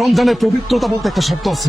রমজানের পবিত্রতা বলতে একটা শব্দ আছে।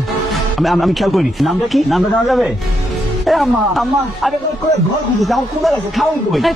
আমি খেয়াল করিনি। নামটা কি? নামটা জানা যাবে? আমার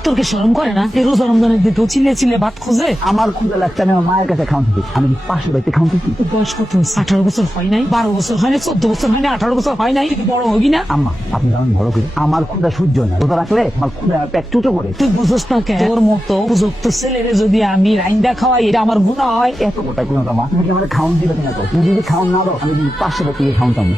তোর কি শরম করে না? এই রোজা রমজানের দিন তো চিলে চিলে ভাত খোঁজে। আমার ক্ষুদা লাগছে আমি আমার মায়ের কাছে খাওয়ান থাকি আমি পাশে বাড়িতে খাওয়ান থাকি বয়স কত? আঠারো বছর হয় নাই বারো বছর হয় নাই চোদ্দ বছর হয় নাই আঠারো বছর হয় নাই তুই বড় হবি না? আম্মা আপনি যেমন বড় করে আমার ক্ষুদা সহ্য না। রোজা রাখলে আমার পেট চুটো করে। তুই বুঝোস না কেন? তোর মতো উপযুক্ত ছেলেরে যদি আমি রাইন্দা খাওয়াই এটা আমার গুণা হয়। এত গোটা কোনো দামা তুমি আমার খাওয়ান দিবে কিনা তো তুমি যদি খাওয়ান না দাও আমি পাশে বাড়িতে চাবো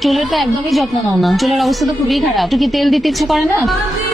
চুলের তো একদমই যত্ন নাও না। চুলের অবস্থা তো খুবই খারাপ। কি তেল দিতে ইচ্ছে করে না?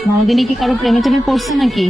মনোদিনী কি কারও প্রেমে টেমে পড়ছে নাকি?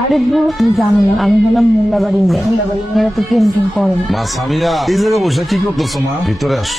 আরে ব্রো তুমি জানো না আমি হলাম মোল্লাবাড়ি মেয়ে। মোল্লাবাড়ি মেয়েরা তো প্রেম টেম করে না। মা সামিয়া এই জায়গায় বসে কি করতেছো মা? ভিতরে আস।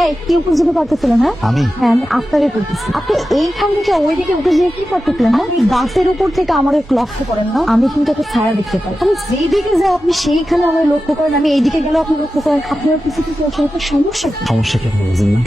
এই কি উপযোগী পারতেছিলেন হ্যাঁ? আমি? হ্যাঁ আমি আপনারই করতেছি। আপনি এইখান থেকে ওইদিকে উঠে যেয়ে কি করতেছিলেন হ্যাঁ? আপনি গাছের উপর থেকে আমার লক্ষ্য করেন না। আমি কিন্তু একটা ছায়া দেখতে পাই। আমি যেই দিকে যাই আপনি সেইখানে আমার লক্ষ্য করেন। আমি এইদিকে গেলেও আপনি লক্ষ্য করেন। আপনার কিছু কিছু একটা সমস্যা কি? সমস্যা কি বুঝেন না?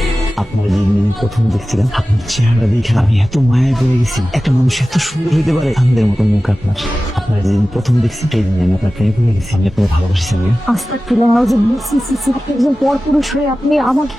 আপনার যেদিন প্রথম দেখছিলাম আপনার চেহারা দেখে আমি এত মায়া পড়ে গেছি। একটা মানুষ এত সুন্দর হইতে পারে আমাদের মতো মুখ আপনার। আপনার যেদিন প্রথম দেখছি সেই দিন আমি আপনার প্রেমে পড়ে গেছি। আমি আপনাকে ভালোবাসি আমি আস্তে ছিলেন যে সি সি সি আপনি পরপুরুষ হয়ে আপনি আমাকে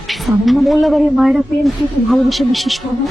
না মোল্লাবাড়ির মায়েরা প্রেম থেকে ভালোবেসে বিশ্বাস করবেন।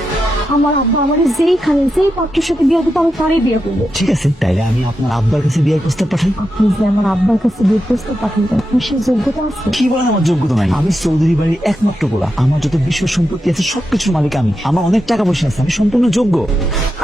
আমার আব্বা আমার যেইখানে যেই পাত্রের সাথে বিয়ে দিতে আমি তারই বিয়ে করব। ঠিক আছে তাইলে আমি আপনার আব্বার কাছে বিয়ের প্রস্তাব পাঠাই। আপনি যে আমার আব্বার কাছে বিয়ে প্রস্তাব পাঠাবেন আপনার সেই যোগ্যতা আছে। কি বলেন আমার যোগ্যতা নাই? আমি চৌধুরী বাড়ির একমাত্র পোলা। আমার যত বিশ্ব সম্পত্তি আছে সবকিছুর মালিক আমি। আমার অনেক টাকা পয়সা আছে আমি সম্পূর্ণ যোগ্য।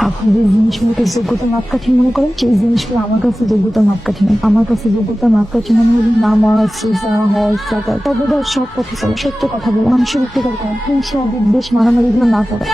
আপনি যে জিনিসগুলোকে যোগ্যতা মাপকাঠি মনে করেন সেই জিনিসগুলো আমার কাছে যোগ্যতা মাপকাঠি নেই। আমার কাছে যোগ্যতা মাপকাঠি মনে হলো নামাজ রোজা হজ জাকাত সর্বদা সব কথা চলে সত্য কথা বলে, মানুষের উপকার করেন হিংসা, বিদ্বেষ, মারামারি গুলো না করে।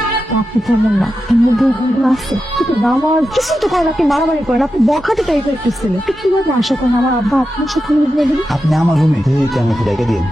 আপনি তেমন না। আপনার মধ্যে এই আছে। কিন্তু নামাজ কিছু তো করেন, আপনি মারামারি করেন, আপনি বখাটে টাইপের একটু ছেলে। আপনি কীভাবে আশা করেন আমার আব্বা আপনার সাথে আপনি আমার রুমে আমাকে ডেকে দিন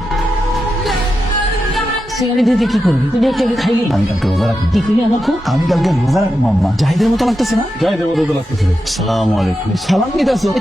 দিতে কি করবি? তুই খাইলি? আমি কালকে রোজা রাখব। কি করলি আমার খুব? আমি কালকে রোজা রাখব আম্মা। জাহিদের মতো লাগতেছে না? তো লাগতেছে। সালাম আলাইকুম। সালাম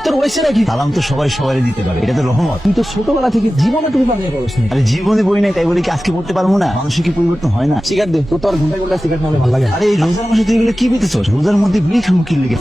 তোর হয়েছে নাকি? সালাম তো সবাই সবাই দিতে পারে। এটা তো রহমত। তুই তো ছোটবেলা থেকে জীবনে টুপি বানিয়ে পড়ছ নি। আরে জীবনে বই নাই তাই বলে কি আজকে পড়তে পারব না? মানুষের কি পরিবর্তন হয় না? সিগারেট দে তোর তো ঘণ্টা ঘণ্টা সিগারেট নামলে ভালো লাগে আরে এই রোজার মাসে তুই এগুলো কি পেতেছ রোজার মধ্যে বিড়ি খামু কি লেগে?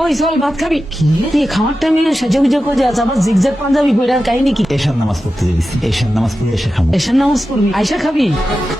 ওই ভাত খাবি? কি তুই খাওয়ার টাইমে করে আবার পাঞ্জাবি পরে কাহিনী কি? এশার নামাজ পড়তে দিয়েছি এশার নামাজ পড়ে এসে খামু এসার নামাজ পড়বি? আয়সা খাবি?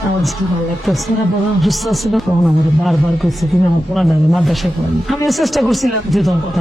আমার ভালো লাগতেছে না বড় অসুস্থ ছিল। তখন আমার বারবার করছে তুমি আমার পোড়া মাদ্রাসায় পড়ালি আমি চেষ্টা করছিলাম যে তোমার কথা।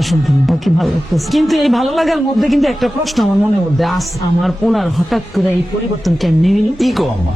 কি ভালো লাগতেছে? কিন্তু এই ভালো লাগার মধ্যে কিন্তু একটা প্রশ্ন আমার মনে মধ্যে আস আমার পোলার হঠাৎ করে এই পরিবর্তন কেমনে হইল? কি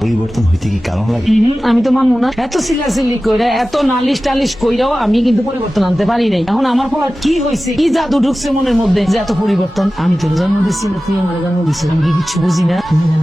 পরিবর্তন হইতে কি কারণ লাগে? আমি তো মানবো না। এত সিলাসিলি কইরা এত নালিশ টালিশ কইরাও আমি কিন্তু পরিবর্তন আনতে পারি নাই। এখন আমার পোলার কি হয়েছে? কি জাদু ঢুকছে মনের মধ্যে? যে এত পরিবর্তন। আমি তোর জন্ম দিচ্ছি না? তুই আমার জন্ম দিচ্ছি আমি কিছু বুঝি না?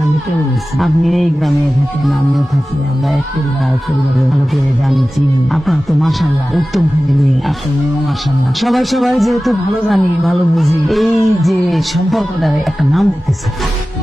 আমি কেমন আপনি এই গ্রামে থাকেন আমিও থাকি, আমরা এক পরিবার, পরিবারের ভালো করে জানি, চিনি। আপনার তো মাসাল্লাহ উত্তম ফ্যামিলি আপনিও মাসাল্লাহ সবাই সবাই যেহেতু ভালো জানি, ভালো বুঝি, এই যে সম্পর্কটা একটা নাম দিতেছে।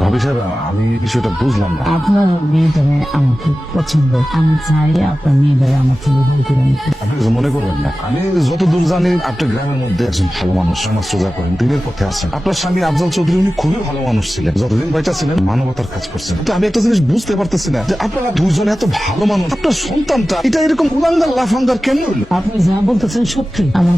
ভাবি সাহেব আমি বিষয়টা বুঝলাম না। আপনার মেয়েটাকে আমার খুব পছন্দ আমি চাই আপনার মেয়েটাকে আমার ছেলে বই করে নিতে। আপনি মনে করবেন না। আমি যতদূর জানি আপনার গ্রামের মধ্যে একজন ভালো মানুষ সমাজ সোজা করেন দিনের পথে আছেন। আপনার স্বামী আফজাল চৌধুরী উনি খুবই ভালো মানুষ ছিলেন। যতদিন বাইটা ছিলেন মানবতার কাজ করছেন। আমি একটা জিনিস বুঝতে পারতেছি না যে আপনারা দুজন এত ভালো মানুষ আপনার সন্তানটা এটা এরকম উলাঙ্গার লাফাঙ্গার কেন আপনি যা বলতেছেন সত্যি আমার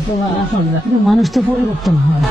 এখন মানুষ তো পরিবর্তন হয়।